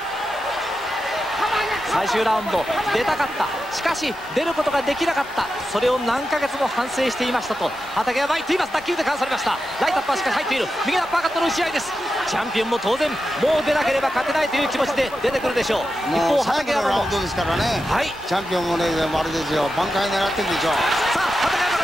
最終ラウンド出たかった。しかし出ることができなかった。それを何ヶ月も反省していましたと畑山言っています。ダッキングでかわされました。ライトアッパーしかし入っている。右のアッパーカットの打ち合いです。チャンピオンも当然もう出なければ勝てないという気持ちで出てくるでしょう。一方畠山もラウンドですからね、はい、チャンピオンもねあれですよ。挽回狙ってるんでしょう。さあ畠山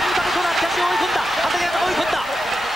追い込んだ。畠山が追い込んだ。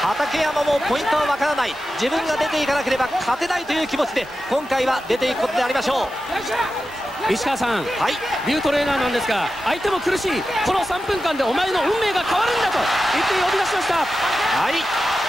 畠山もポイントは分からない。自分が出ていかなければ勝てないという気持ちで今回は出ていくことでありましょう。石川さん、はい、ビュートレーナーなんですが相手も苦しい。この3分間でお前の運命が変わるんだと言って呼び出しました。はい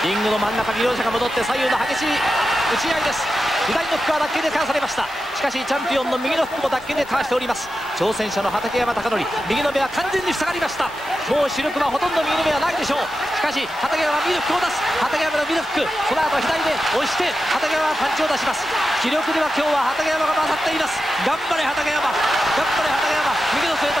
リングの真ん中に両者が戻って左右の激しい打ち合いです。左の服は脱臼でかわされました。しかしチャンピオンの右の服も脱臼でかわしております。挑戦者の畠山貴則右の目は完全に塞がりました。もう視力はほとんど右の目はないでしょう。しかし畠山は右の服を出す。畠山の右の服その後左で押して畠山はパンチを出します。気力では今日は畠山が勝っています。頑張れ畠山。頑張れ畠山。右のストレート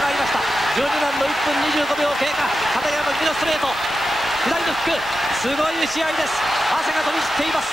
がありました。12番の1分25秒経過。畠山右のストレート。左のフックすごい試合です。汗が飛び散っています。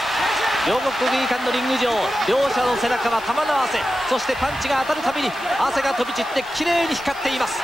両国国技館のリング上両者の背中は玉の汗。そしてパンチが当たるたびに汗が飛び散って綺麗に光っています。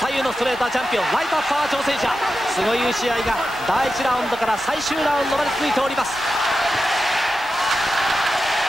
左右のストレーターチャンピオンライトアッパー挑戦者。すごい試合が第1ラウンドから最終ラウンドまで続いております。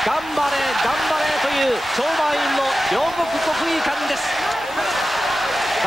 頑張れ頑張れという超満員の両国国技館です。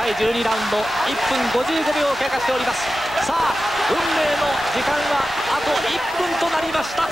第12ラウンド1分55秒経過しております。さあ運命の時間はあと1分となりました。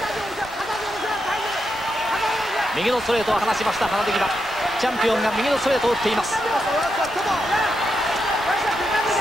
右のストレートを離しました花敵はチャンピオンが右のストレートを打っています。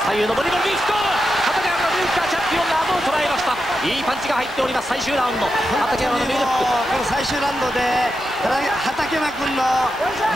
左右のボディボディフック畠山のルーカーチャンピオンが顎を捉えました。いいパンチが入っております最終ラウンド。畠山の右ク。この最終ラウンドで畠山君の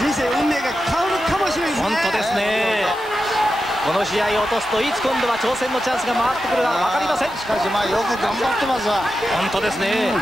人生運命が変わるかもしれないですね。本当ですねこの試合を落とすといつ今度は挑戦のチャンスが回ってくるか分かりません。しかしまあよく頑張ってますわ。本当ですね、うん、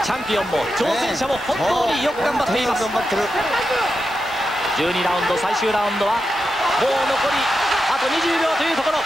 チャンピオンも挑戦者も本当によく頑張っています、頑張ってる12ラウンド最終ラウンドはもう残りあと20秒というところ。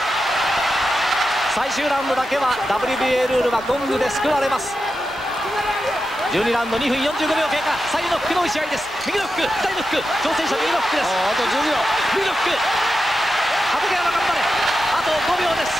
最終ラウンドだけは WBA ルールはゴングで救われます。12ラウンド2分45秒経過。左右の服の打ち合いです。右の服左の服挑戦者右の服です。あと10秒。右の畠山頑張れ。あと5秒です。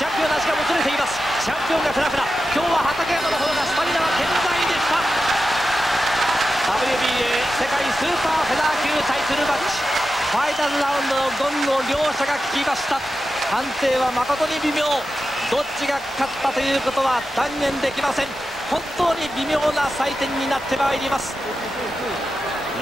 チャンピオンの足がもつれています。チャンピオンがフラフラ。今日は畠山の方がスタミナは健在でした。WBA 世界スーパーフェザー級タイトルマッチ。ファイナルラウンドのゴングを両者が聞きました。判定は誠に微妙。どっちが勝ったということは断言できません。本当に微妙な採点になってまいります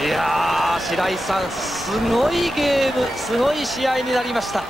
いや白井さん、すごいゲーム、すごい試合になりました。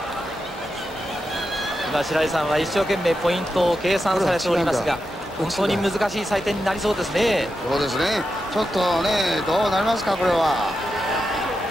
今、白井さんは一生懸命ポイントを計算されておりますが、本当に難しい採点になりそうですね。そうですね。ちょっとね、どうなりますか、これは。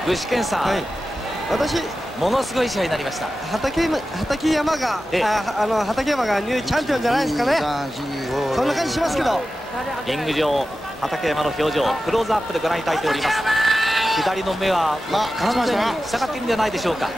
具志堅さん、はい、私ものすごい試合になりました。畠畠山がああの畠山がニューチャンピオンじゃないですかね。そんな感じしますけど。リング上畠山の表情クローズアップでご覧いただいております。左の目は完全に下がっているんじゃないでしょうか。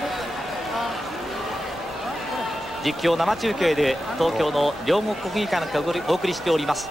実況生中継で東京の両国国技館からお送りしております。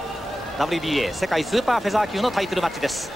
WBA 世界スーパーフェザー級のタイトルマッチです。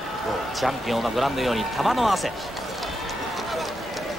チャンピオンはご覧のように玉の汗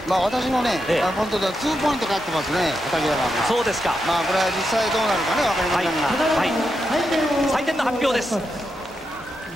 まあ私のね、ええ、本当でツーポイント勝ってますね、畠山が。そうですか。まあこれは実際どうなるかね、わかりませんが。はい。はい、採点の発表です。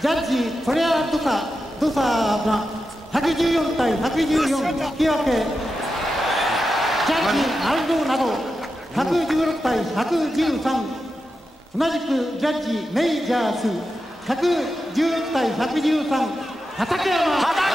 ジャッジトレアドサドサが114対114引き分け。ジャッジアルドなど116対113。同じくジャッジメイジャース116対113畠山。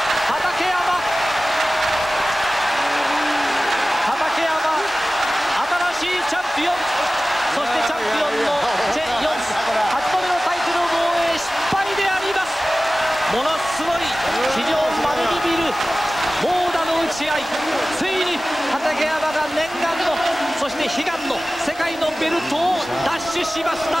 悲願の世界のベルトを奪取しました。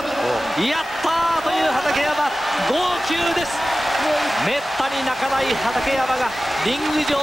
やったーという畠山。号泣ですめったに泣かない畠山がリング上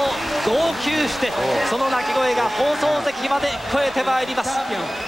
号泣してその泣き声が放送席まで超えてまいります。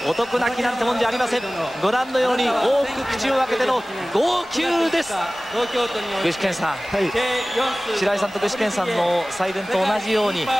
お得泣きなんてもんじゃありません。ご覧のように多く口を開けての号泣です。具志堅さん、はい、白井さんと具志堅さんの祭典と同じように今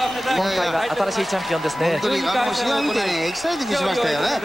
回は新しいチャンピオンですね。本当にあの試合見てねエキサイティングしましたよね。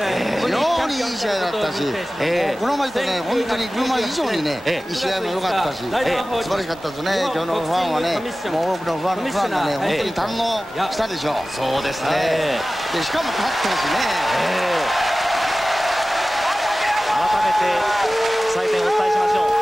非常にいい試合だったし、えー、このまでとね本当に車以上にね、えー、試合も良かったし、えー、素晴らしかったですね。今日のファンはねもう多くのファンファンがね本当に堪能したでしょう。そうですね、でしかも勝ったしね、改めて採点をお伝えしましょう。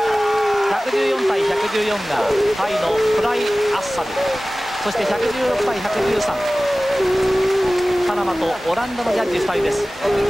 114対114がタイのプライ・アッサルそして116対113パナマとオランダのジャッジ2人です。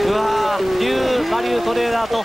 うわーリュー・バリュートレーダーと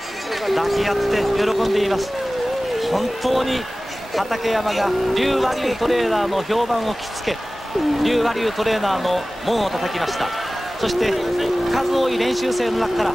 抱き合って喜んでいます。本当に畠山がリュー・バリュートレーダーの評判を聞きつけリュー・バリュートレーナーの門を叩きました。そして数多い練習生の中から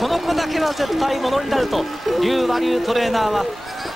この子だけは絶対ものになるとリュー・バリュートレーナーは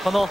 この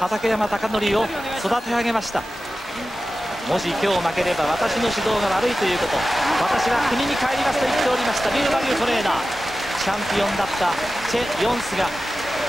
畠山貴則を育て上げました。もし今日負ければ私の指導が悪いということ私は国に帰りますと言っておりましたビューバリュートレーナー。チャンピオンだったチェ・ヨンスが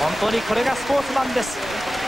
本当にこれがスポーツマンです。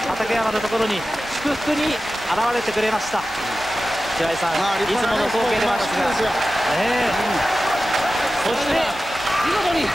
畠山のところに祝福に現れてくれました。白井さん、まあ、いつもの光景ではありますが、え。ー、そして見事に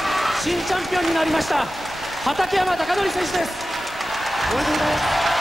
新チャンピオンになりました畠山貴則選手です。おめでとうございます。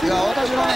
いや私はね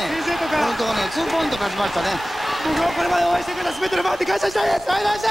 本当ね2ポイント勝ちましたね僕はこれまで応援してくれた全てのファンに感謝したいですありがとうございました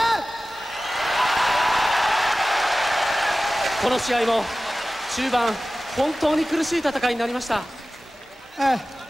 この試合も中盤本当に苦しい戦いになりました。はい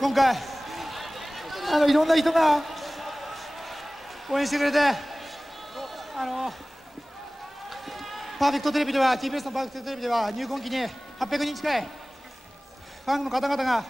今回あのいろんな人が応援してくれてあのパーフェクトテレビでは TBS のパーフェクトテレビでは入婚期に800人近いファンの方々が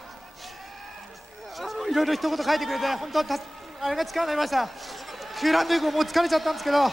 いろいろ一言書いてくれて本当はあれが力になりました。球団というもう疲れちゃったんですけどもう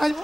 何も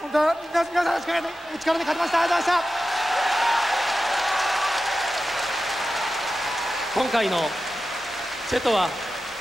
本当は皆皆さんの力で力で勝ちました。ありがとうございました。今回のチェトは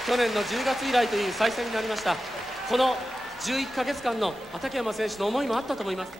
去年の10月以来という再戦になりました。この11か月間の畠山選手の思いもあったと思います。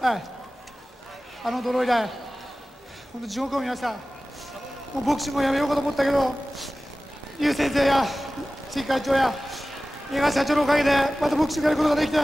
はい。あの泥以来本当地獄を見ました。もうボクシングをやめようかと思ったけど劉先生や関会長や江川社長のおかげでまたボクシングやることができて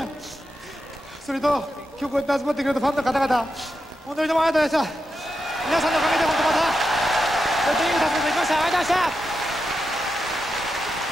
それと今日こうやって集まってくれたファンの方々本当にどうもありがとうございました。皆さんのおかげで本当またこうやっていい達成できました。ありがとうございました。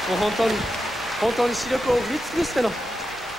もう本当に本当に視力を振り尽くしての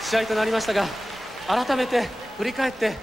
試合となりましたが改めて振り返って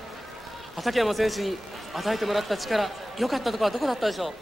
畠山選手に与えてもらった力良かったところはどこだったでしょう？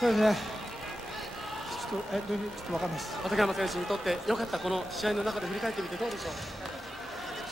そうですね。ちょっとえどういうちょっと分かんないです。畠山選手にとって良かったこの試合の中で振り返ってみてどうでしょう？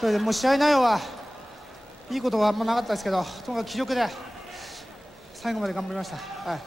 それでもう試合内容はいいことはあんまなかったですけどとにかく気力で最後まで頑張りました、はい、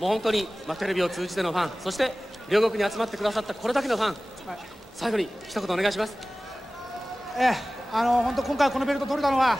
もう本当に、まあ、テレビを通じてのファンそして両国に集まってくださったこれだけのファン、はい、最後に一言お願いします。ええあの本当今回このベルト取れたのは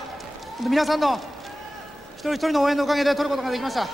皆さんの一人一人の応援のおかげで取ることができました。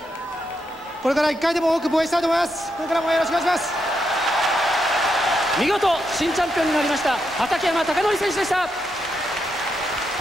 これから1回でも多く防衛したいと思います。これからもよろしくお願いします。見事新チャンピオンになりました畠山貴則選手でした。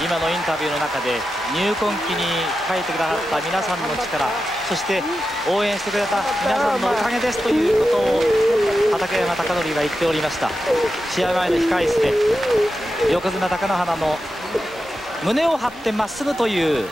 今のインタビューの中で入婚期に書いてくださった皆さんの力そして応援してくれた皆さんのおかげですということを畠山貴則が言っておりました。試合前の控え室で横綱貴乃花の胸を張ってまっすぐという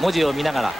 文字を見ながら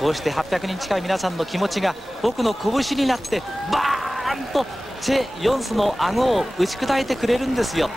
こうして800人近い皆さんの気持ちが僕の拳になってバーンとチェ・ヨンスの顎を打ち砕いてくれるんですよ。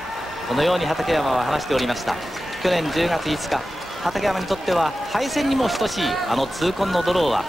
このように畠山は話しておりました。去年10月5日畠山にとっては敗戦にも等しいあの痛恨のドローは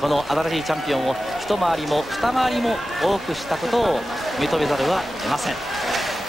この新しいチャンピオンを一回りも二回りも多くしたことを認めざるは得ません。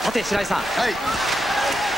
さて白井さん、はい、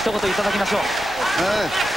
一言いただきましょう、えー、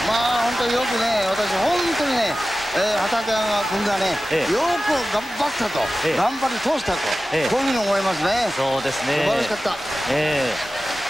まあ本当によくね私本当にね、えー、畠山君がね、えー、よく頑張ったと、えー、頑張り通したと、えー、こういうふうに思いますね。そうですね。素晴らしかった、え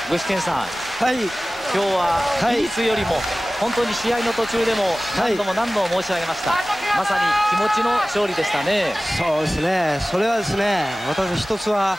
ー、具志堅さん。はい。今日は技術よりも本当に試合の途中でも何度も何度も申し上げました、はい、まさに気持ちの勝利でしたね。そうですね。それはですね私一つは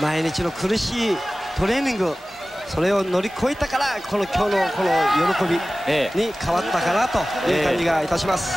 毎日の苦しいトレーニングそれを乗り越えたからこの今日のこの喜びに変わったかなという感じがいたします、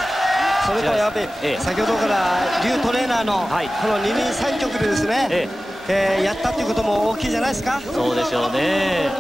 それとやっぱり先ほどから劉トレーナーのこの二人三脚でですね、ええ。ー、やったということも大きいじゃないですか？そうでしょうね。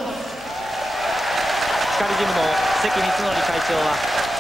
光ジムの関光則会長は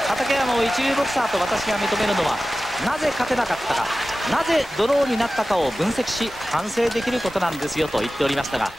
畠山を一流ボクサーと私が認めるのはなぜ勝てなかったかなぜドローになったかを分析し反省できることなんですよと言っておりましたが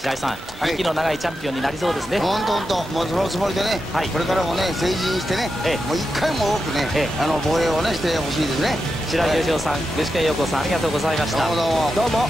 白井さん、はい、息の長いチャンピオンになりそうですね。本当本当。もうそのつもりでね、はい、これからもね成人してね、ええ、もう1回も多くね、ええ、あの防衛をねしてほしいですね。白井優勝さん、具志堅陽子さんありがとうございました。どうもどうも。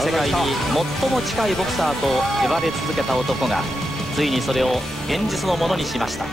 世界に最も近いボクサーと呼ばれ続けた男がついにそれを現実のものにしました。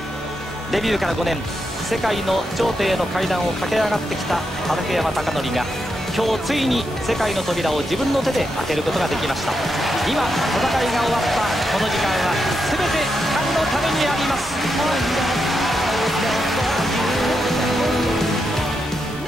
デビューから5年世界の頂点への階段を駆け上がってきた畠山貴則が今日ついに世界の扉を自分の手で開けることができました。今戦いが終わった。この時間は全てファンのためにあります。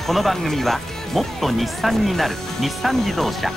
この番組はもっと日産になる。日産自動車。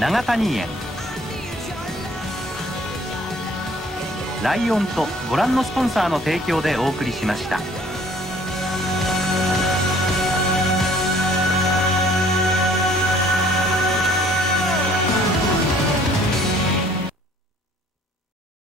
長谷園。ライオンとご覧のスポンサーの提供でお送りしました。